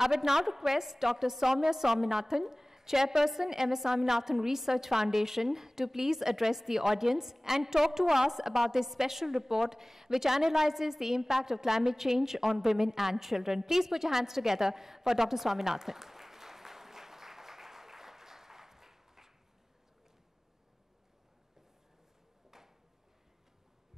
I would now request Dr. Soumya Swaminathan, Chairperson MS Swaminathan Research Foundation, to please address the audience and talk to us about this special report which analyzes the impact of climate change on women and children. Please put your hands together for Dr. Swaminathan.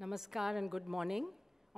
Namaskar and good morning.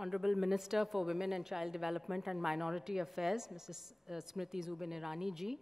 Honorable Minister for Women and Child Development and Minority Affairs, Mrs. Uh, Smriti Zubin Irani ji.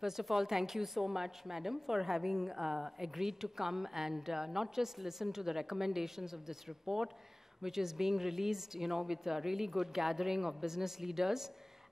First of all, thank you so much, Madam, for having uh, agreed to come and uh, not just listen to the recommendations of this report, which is being released, you know, with a really good gathering of business leaders,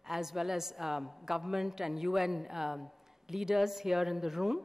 as well as um, government and UN um, leaders here in the room.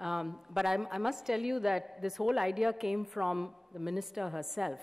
Um, but I'm, i must tell you that this whole idea came from the minister herself.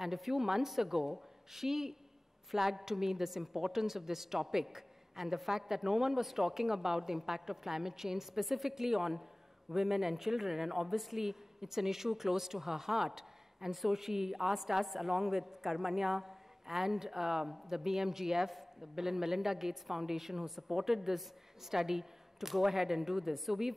And a few months ago, she flagged to me this importance of this topic and the fact that no one was talking about the impact of climate change specifically on women and children. And obviously, it's an issue close to her heart. And so she asked us, along with Karmanya and um, the BMGF, the Bill and Melinda Gates Foundation, who supported this study, to go ahead and do this. So we've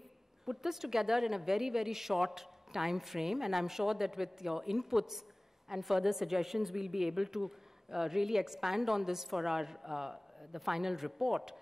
put this together in a very, very short time frame, and I'm sure that with your inputs and further suggestions, we'll be able to uh, really expand on this for our uh, the final report.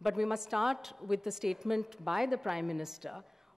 But we must start with the statement by the Prime Minister,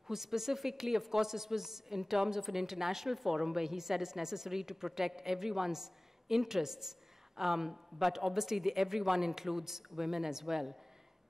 who specifically, of course, this was in terms of an international forum where he said it's necessary to protect everyone's interests. Um, but obviously, the everyone includes women as well.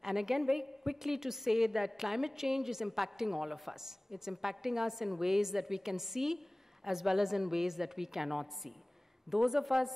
And again, very quickly to say that climate change is impacting all of us. It's impacting us in ways that we can see as well as in ways that we cannot see. Those of us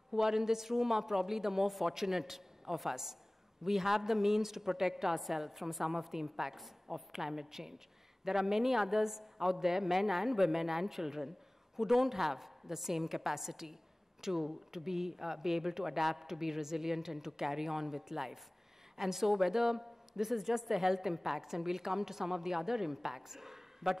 who are in this room are probably the more fortunate of us. We have the means to protect ourselves from some of the impacts of climate change. There are many others out there, men and women and children, who don't have the same capacity to, to be, uh, be able to adapt, to be resilient, and to carry on with life. And so, whether this is just the health impacts, and we'll come to some of the other impacts, but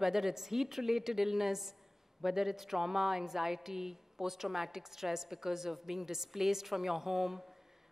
whether it's heat related illness, whether it's trauma, anxiety, post traumatic stress because of being displaced from your home,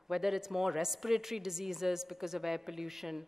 whether it's more respiratory diseases because of air pollution,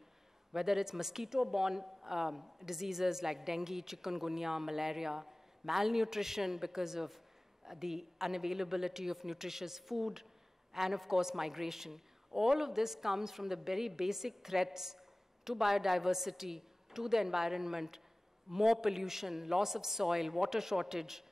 whether it's mosquito borne um, diseases like dengue, chikungunya, malaria, malnutrition because of uh, the unavailability of nutritious food, and of course, migration. All of this comes from the very basic threats to biodiversity, to the environment, more pollution, loss of soil, water shortage,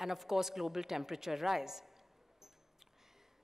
and of course, global temperature rise.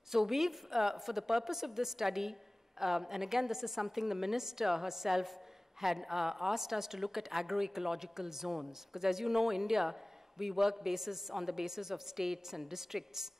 So we've, uh, for the purpose of this study, um, and again, this is something the minister herself had uh, asked us to look at agroecological zones. Because as you know, India, we work basis on the basis of states and districts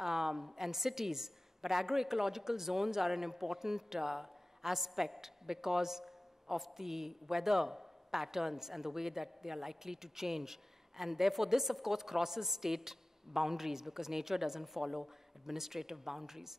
um, and cities. But agroecological zones are an important uh, aspect because of the weather patterns and the way that they are likely to change. And therefore, this, of course, crosses state boundaries because nature doesn't follow administrative boundaries.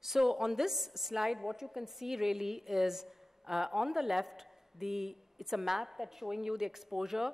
So on this slide, what you can see really is uh, on the left, the, it's a map that's showing you the exposure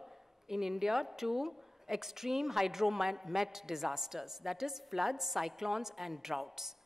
in India to extreme hydromet disasters, that is floods, cyclones, and droughts.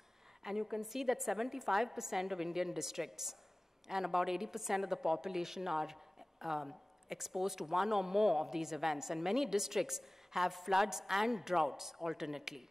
And you can see that 75% of Indian districts and about 80% of the population are um, exposed to one or more of these events. And many districts have floods and droughts alternately.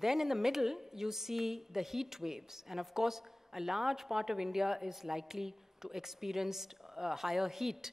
Then in the middle, you see the heat waves. And of course, a large part of India is likely to experience uh, higher heat.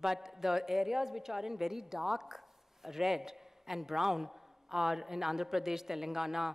But the areas which are in very dark red and brown are in Andhra Pradesh, Telangana,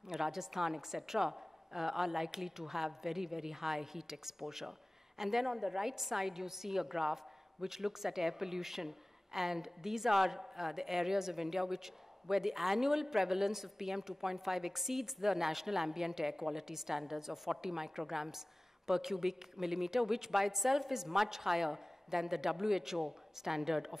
Rajasthan, etc., uh, are likely to have very, very high heat exposure. And then on the right side, you see a graph which looks at air pollution and these are uh, the areas of India which, where the annual prevalence of PM 2.5 exceeds the national ambient air quality standards of 40 micrograms per cubic millimeter, which by itself is much higher than the WHO standard of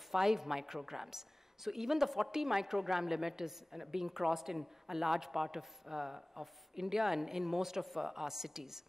5 micrograms. So even the 40 microgram limit is uh, being crossed in a large part of, uh, of India and in most of uh, our cities.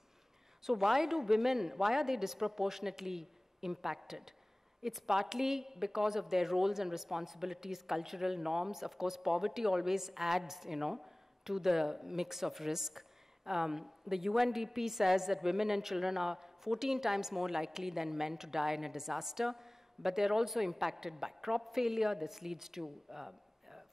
So why do women, why are they disproportionately impacted? It's partly because of their roles and responsibilities, cultural norms. Of course, poverty always adds, you know, to the mix of risk. Um, the UNDP says that women and children are 14 times more likely than men to die in a disaster, but they're also impacted by crop failure. This leads to uh, uh,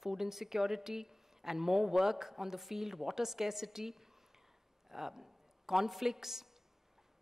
food insecurity and more work on the field, water scarcity, um, conflicts,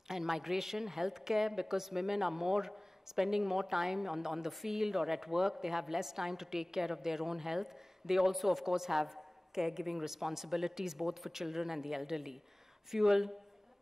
and migration, healthcare, because women are more spending more time on, on the field or at work. They have less time to take care of their own health. They also, of course, have caregiving responsibilities, both for children and the elderly. Fuel,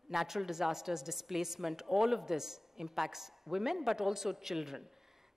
natural disasters, displacement, all of this impacts women, but also children.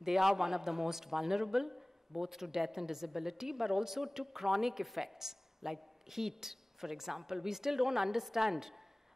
They are one of the most vulnerable, both to death and disability, but also to chronic effects like heat, for example. We still don't understand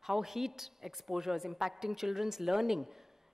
how heat exposure is impacting children's learning.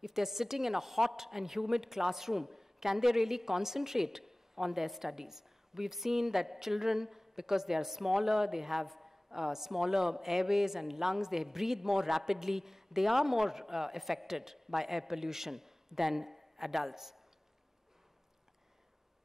If they're sitting in a hot and humid classroom, can they really concentrate on their studies? We've seen that children, because they are smaller, they have uh, smaller airways and lungs, they breathe more rapidly, they are more uh, affected by air pollution than adults.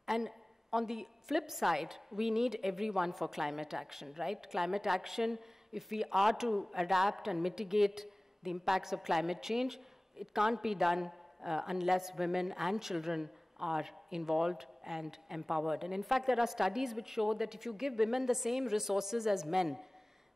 And on the flip side, we need everyone for climate action, right? Climate action, if we are to adapt and mitigate the impacts of climate change, it can't be done uh, unless women and children are involved and empowered. And in fact, there are studies which show that if you give women the same resources as men,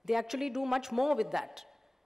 they actually do much more with that.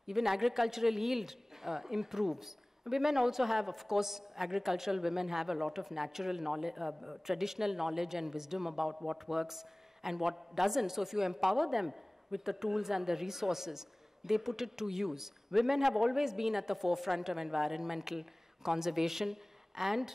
Even agricultural yield uh, improves. Women also have, of course, agricultural women have a lot of natural knowledge, uh, traditional knowledge and wisdom about what works and what doesn't. So if you empower them with the tools and the resources, they put it to use. Women have always been at the forefront of environmental conservation, and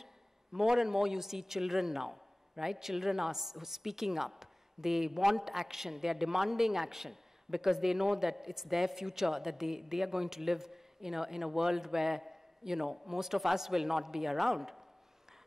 more and more you see children now, right? Children are speaking up. They want action. They are demanding action because they know that it's their future, that they, they are going to live in a, in a world where, you know, most of us will not be around.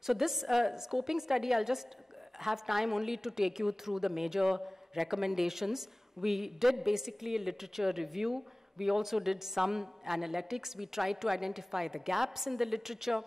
So this uh, scoping study, I'll just have time only to take you through the major recommendations. We did basically a literature review. We also did some analytics. We tried to identify the gaps in the literature,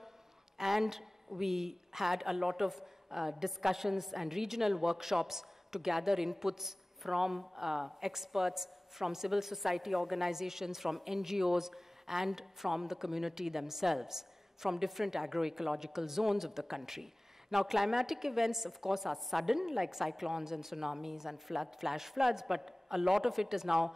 and we had a lot of uh, discussions and regional workshops to gather inputs from uh, experts, from civil society organizations, from NGOs, and from the community themselves, from different agroecological zones of the country. Now, climatic events, of course, are sudden, like cyclones and tsunamis and flood, flash floods, but a lot of it is now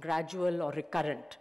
gradual or recurrent,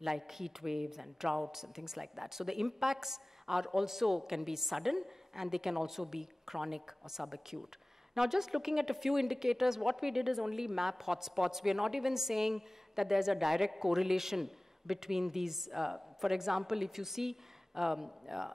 like heat waves and droughts and things like that. So the impacts are also can be sudden, and they can also be chronic or subacute. Now, just looking at a few indicators, what we did is only map hotspots. We are not even saying that there's a direct correlation between these. Uh, for example, if you see um, uh,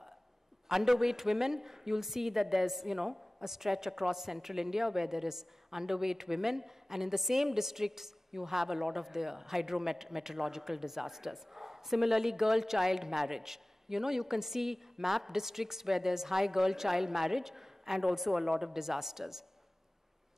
underweight women, you'll see that there's, you know, a stretch across central India where there is underweight women, and in the same districts, you have a lot of the hydrometeorological disasters. Similarly, girl-child marriage. You know, you can see map districts where there's high girl-child marriage, and also a lot of disasters.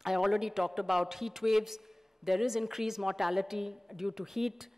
I already talked about heat waves. There is increased mortality due to heat.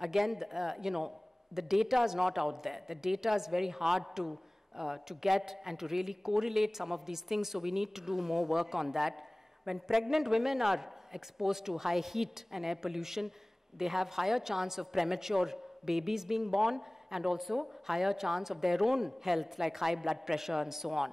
Again, uh, you know, the data is not out there. The data is very hard to, uh, to get and to really correlate some of these things, so we need to do more work on that. When pregnant women are exposed to high heat and air pollution, they have higher chance of premature babies being born and also higher chance of their own health, like high blood pressure and so on.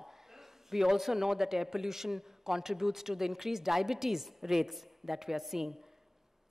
We also know that air pollution contributes to the increased diabetes rates that we are seeing.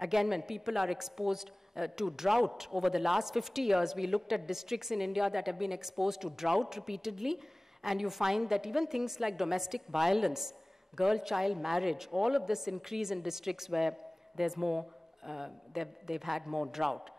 Again, when people are exposed uh, to drought over the last 50 years, we looked at districts in India that have been exposed to drought repeatedly, and you find that even things like domestic violence, girl-child marriage, all of this increase in districts where there's more, uh, they've, they've had more drought.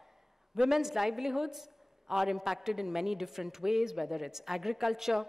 Women's livelihoods are impacted in many different ways, whether it's agriculture,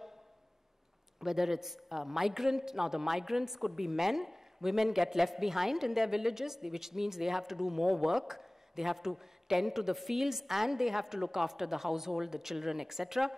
whether it's a migrant, now the migrants could be men, women get left behind in their villages, which means they have to do more work, they have to tend to the fields, and they have to look after the household, the children, etc.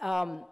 Um,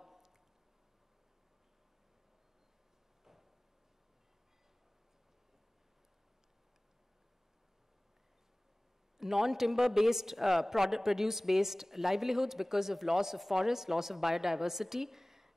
non-timber based, uh, produce based livelihoods because of loss of forests, loss of biodiversity,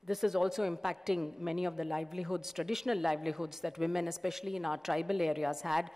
this is also impacting many of the livelihoods, traditional livelihoods that women, especially in our tribal areas, had.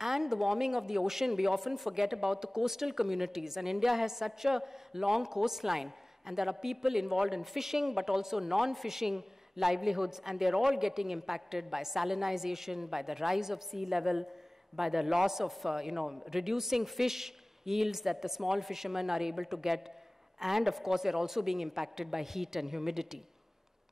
and the warming of the ocean, we often forget about the coastal communities. And India has such a long coastline, and there are people involved in fishing, but also non-fishing livelihoods, and they're all getting impacted by salinization, by the rise of sea level, by the loss of, uh, you know, reducing fish yields that the small fishermen are able to get, and of course, they're also being impacted by heat and humidity.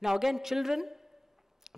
Now, again, children,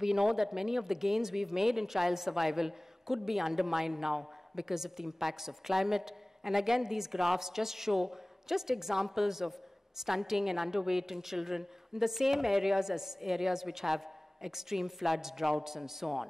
we know that many of the gains we've made in child survival could be undermined now because of the impacts of climate. And again, these graphs just show just examples of stunting and underweight in children in the same areas as areas which have extreme floods, droughts, and so on.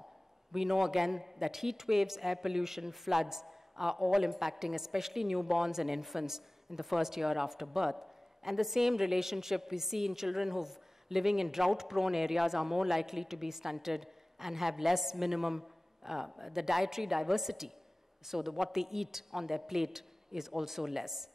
We know again that heat waves, air pollution, floods are all impacting, especially newborns and infants in the first year after birth. And the same relationship we see in children who living in drought prone areas are more likely to be stunted and have less minimum uh, the dietary diversity, so the, what they eat on their plate is also less.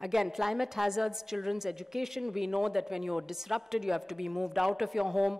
Again, climate hazards, children's education, we know that when you're disrupted, you have to be moved out of your home,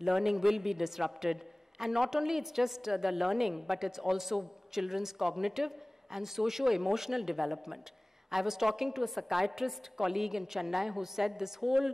learning will be disrupted. And not only it's just uh, the learning, but it's also children's cognitive and socio-emotional development. I was talking to a psychiatrist colleague in Chennai who said this whole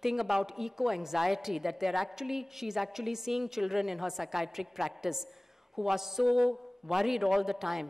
thing about eco-anxiety, that they're actually, she's actually seeing children in her psychiatric practice who are so worried all the time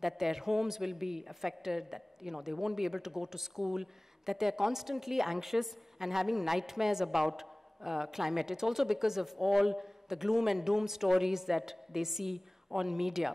that their homes will be affected, that you know, they won't be able to go to school, that they're constantly anxious and having nightmares about uh, climate. It's also because of all the gloom and doom stories that they see on media.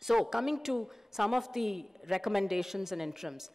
So coming to some of the recommendations and interims.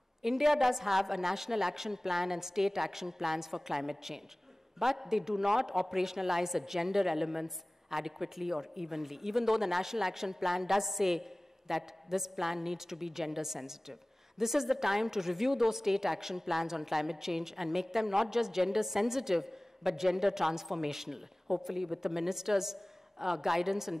India does have a national action plan and state action plans for climate change, but they do not operationalize the gender elements adequately or evenly, even though the national action plan does say that this plan needs to be gender sensitive. This is the time to review those state action plans on climate change and make them not just gender sensitive, but gender transformational. Hopefully, with the minister's uh, guidance and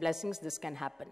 blessings, this can happen.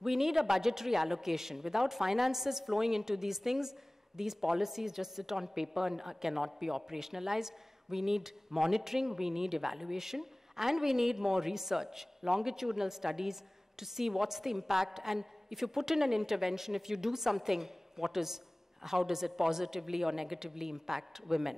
We need a budgetary allocation. Without finances flowing into these things, these policies just sit on paper and uh, cannot be operationalized. We need monitoring, we need evaluation, and we need more research, longitudinal studies to see what's the impact. And if you put in an intervention, if you do something, what is, how does it positively or negatively impact women?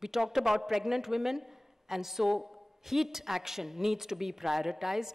We talked about pregnant women, and so heat action needs to be prioritized.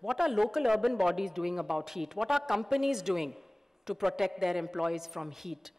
What are local urban bodies doing about heat? What are companies doing to protect their employees from heat?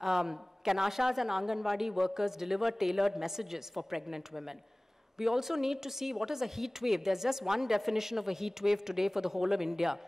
Um, can Ashas and Anganwadi workers deliver tailored messages for pregnant women? We also need to see what is a heat wave. There's just one definition of a heat wave today for the whole of India.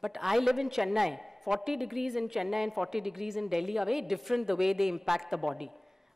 But I live in Chennai. 40 degrees in Chennai and 40 degrees in Delhi are very different the way they impact the body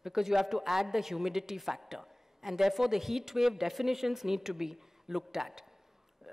because you have to add the humidity factor. And therefore, the heat wave definitions need to be looked at.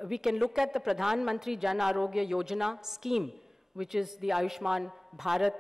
Uh, we can look at the Pradhan Mantri Jan Arogya Yojana scheme, which is the Ayushman Bharat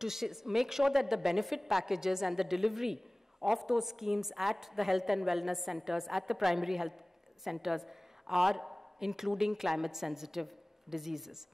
to make sure that the benefit packages and the delivery of those schemes at the health and wellness centers, at the primary health centers, are including climate sensitive diseases.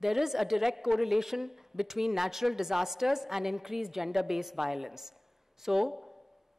There is a direct correlation between natural disasters and increased gender based violence. So,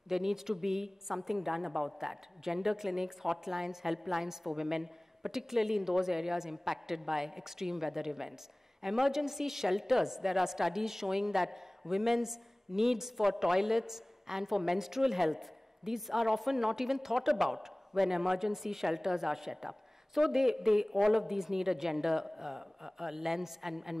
there needs to be something done about that. Gender clinics, hotlines, helplines for women, particularly in those areas impacted by extreme weather events. Emergency shelters, there are studies showing that women's needs for toilets and for menstrual health, these are often not even thought about when emergency shelters are set up. So they, they, all of these need a gender uh, uh, lens and, and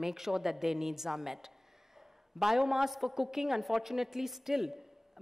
make sure that their needs are met. Biomass for cooking, unfortunately, still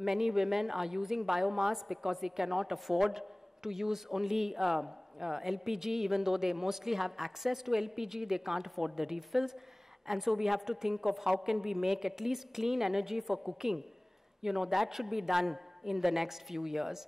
many women are using biomass because they cannot afford to use only uh, uh, LPG, even though they mostly have access to LPG, they can't afford the refills. And so we have to think of how can we make at least clean energy for cooking. You know, that should be done in the next few years.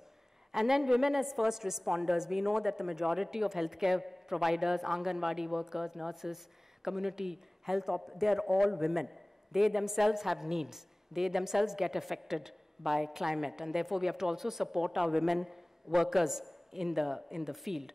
And then women as first responders. We know that the majority of healthcare providers, Anganwadi workers, nurses, community health, they're all women. They themselves have needs. They themselves get affected by climate. And therefore, we have to also support our women workers in the, in the field.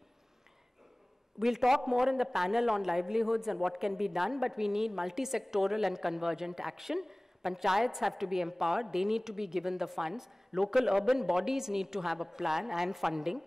We'll talk more in the panel on livelihoods and what can be done, but we need multi-sectoral and convergent action. Panchayats have to be empowered. They need to be given the funds. Local urban bodies need to have a plan and funding.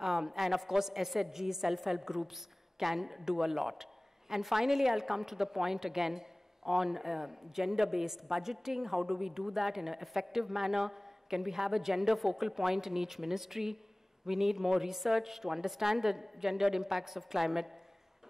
Um, and of course, SHG, self-help groups can do a lot. And finally, I'll come to the point again on uh, gender-based budgeting. How do we do that in an effective manner? Can we have a gender focal point in each ministry? We need more research to understand the gendered impacts of climate.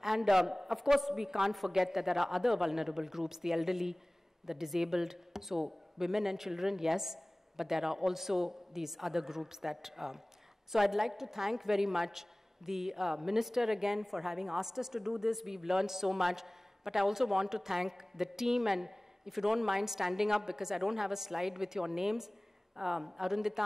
And um, of course, we can't forget that there are other vulnerable groups, the elderly, the disabled. So women and children, yes, but there are also these other groups that. Um, so I'd like to thank very much the uh, minister again for having asked us to do this. We've learned so much. But I also want to thank the team, and if you don't mind standing up, because I don't have a slide with your names, um, Arundita,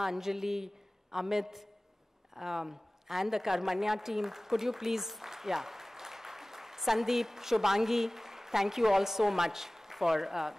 Anjali, Amit, um, and the Karmanya team, could you please, yeah. Sandeep, Shubhangi, thank you all so much for uh, uh,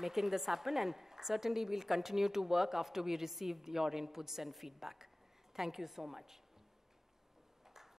making this happen, and certainly we'll continue to work after we receive your inputs and feedback. Thank you so much.